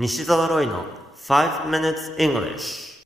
西澤ロイの5 minutes English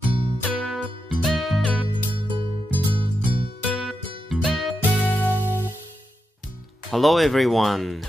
Hello everyone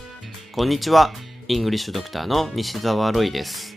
こんにちは。イングリッシュドクターの西澤ロイです。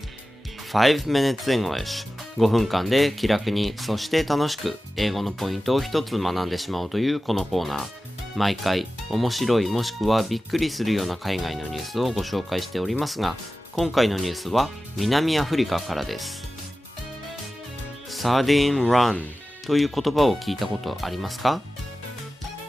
5 minutes English 5分間で気楽にそして楽しく英語のポイントを一つ学んでしまおうというこのコーナー。毎回面白いもしくはびっくりするような海外のニュースをご紹介しておりますが今回のニュースは南アフリカからです。サーディン・ランという言葉を聞いたことありますか？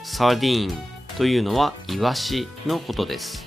サーディーンというのはイワシのことです。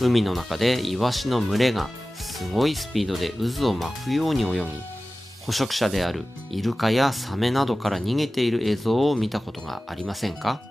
海の中でイワシの群れがすごいスピードで渦を巻くように泳ぎ捕食者であるイルカやサメなどから逃げている映像を見たことがありませんか？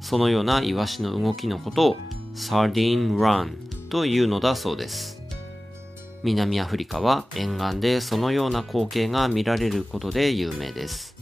そのようなイワシの動きのことをサーディン・ランというのだそうです。南アフリカは沿岸でそのような光景が見られることで有名です。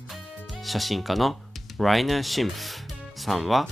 写真家のライナー・シンフさんは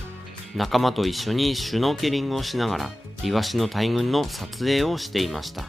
仲間と一緒にシュノーケリングをしながらイワシの大群の撮影をしていました。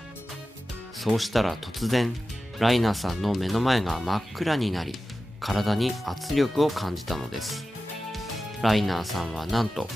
そうしたら突然ライナーさんの目の前が真っ暗になり体に圧力を感じたのです。ライナーさんはなんと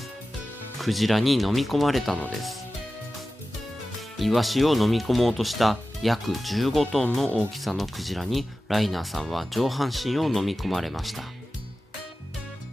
クジラに飲み込まれたのです。イワシを飲み込もうとした約15トンの大きさのクジラにライナーさんは上半身を飲み込まれました。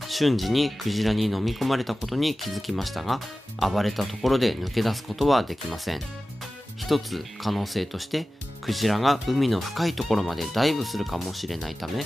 瞬時にクジラに飲み込まれたことに気づきましたが暴れたところで抜け出すことはできません。一つ可能性としてクジラが海の深いところまでダイブするかもしれないため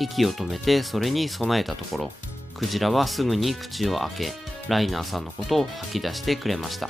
息を止めてそれに備えたところクジラはすぐに口を開けライナーさんのことを吐き出してくれました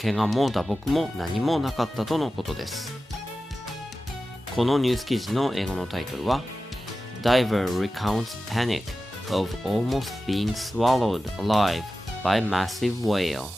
怪我も打撲も何もなかったとのことですこのニュース記事の英語のタイトルは Diver recounts panic of almost being swallowed alive by massive whale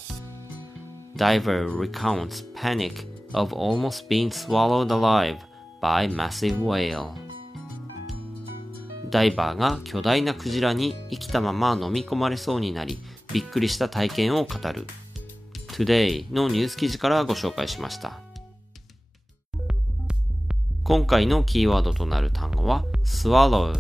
Diver recounts panic of almost being swallowed alive by massive whale ダイバーが巨大なクジラに生きたまま飲み込まれそうになりびっくりした体験を語る。Today のニュース記事からご紹介しました。今回のキーワードとなる単語は swallow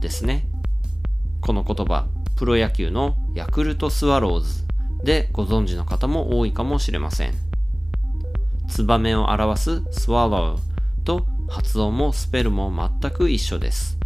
ですね。この言葉プロ野球のヤクルトスワローズでご存知の方も多いかもしれません。ツバメを表す swallow と発音もスペルも全く一緒です。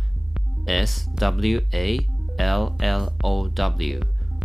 Swallow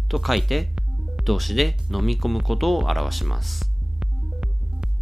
と書いて動詞で飲み込むことを表します。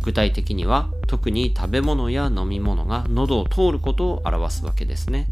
具体的には特に食べ物や飲み物が喉を通ることを表すわけですね。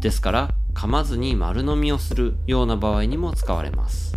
ですから噛まずに丸飲みをするような場合にも使われます。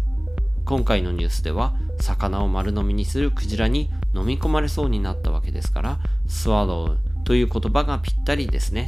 今回のニュースでは魚を丸飲みにするクジラに飲み込まれそうになったわけですからスワローという言葉がぴったりですね。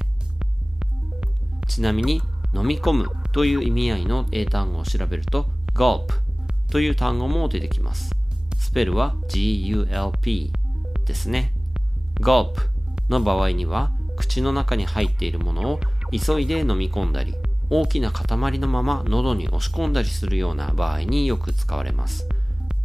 ちなみに飲み込むという意味合いの英単語を調べると gulp という単語も出てきます。スペルは gulp ですね。gulp の場合には口の中に入っているものを急いで飲み込んだり大きな塊のまま喉に押し込んだりするような場合によく使われます。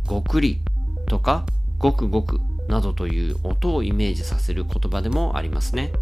ごくりとかごくごくなどという音をイメージさせる言葉でもありますね。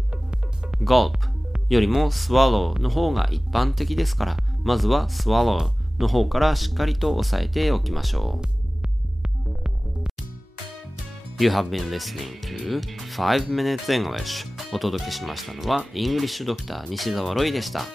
gulp よりも swallow の方が一般的ですからまずは swallow の方からしっかりと押さえておきましょう。You have been listening to 5 Minutes English お届けしましたのは English Doctor 西澤ロイでした。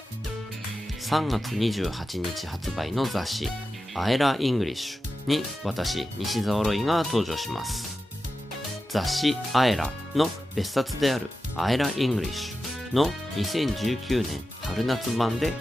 3月28日発売の雑誌 AERA English に私西澤ロイが登場します。雑誌 AERA の別冊である AERA English の2019年春夏版で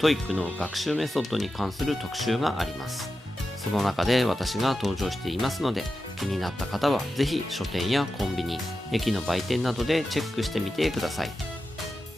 TOEIC の学習メソッドに関する特集がありますその中で私が登場していますので気になった方はぜひ書店やコンビニ駅の売店などでチェックしてみてください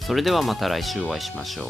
それではまた来週お会いしましょう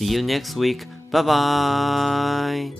See you next week. Bye bye!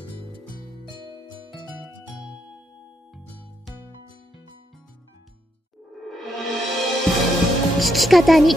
聞き方に